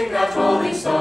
sing that holy song.